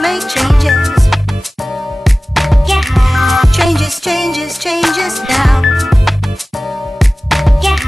make changes. Yeah. Changes, changes, changes now. Yeah.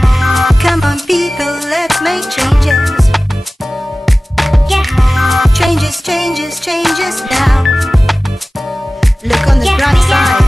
Come on, people, let's make changes. Yeah. Changes, changes, changes now. Look on the yeah, bright side.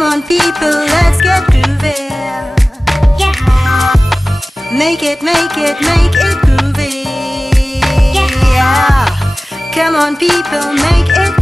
Come on, people, let's get groovy. yeah, Make it, make it, make it groovy. Yeah. Come on, people, make it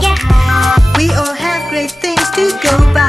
yeah, We all have great things to go by.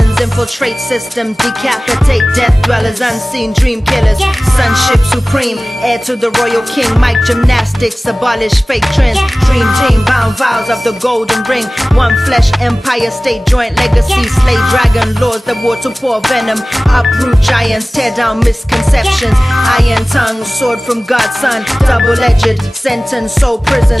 Infiltrate system, decapitate death dwellers, unseen dream killers. Yeah. Sonship supreme, heir to the royal king. Mic gymnastics, abolish fake trends. Yeah. Dream team, bound vows of the golden ring. One flesh, empire, state, joint legacy. Yeah. Slay dragon lords, that war to pour venom. Uproot giants, tear down misconceptions. Iron tongue, sword from God's son. Double edged, sentence, soul prisons.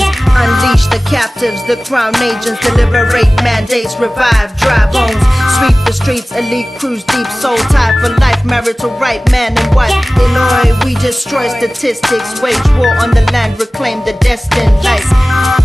Unleash the captives, the crown agents, deliberate mandates, revive dry bones, sweep the streets, elite cruise deep, soul tie for life, marital right, man and wife. Yeah. Illinois, we destroy statistics, wage war on the land, reclaim the destined life.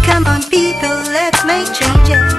Come on, people, let's make changes.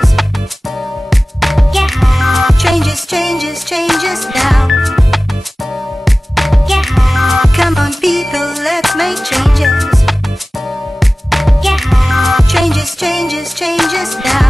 yeah, Changes, changes, changes now. yeah, Come on, people, let's make changes. yeah, Changes, changes, changes now.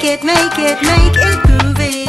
Make it, make it, make it groovy.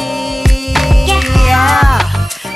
Yeah.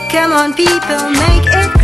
Come on, people, make it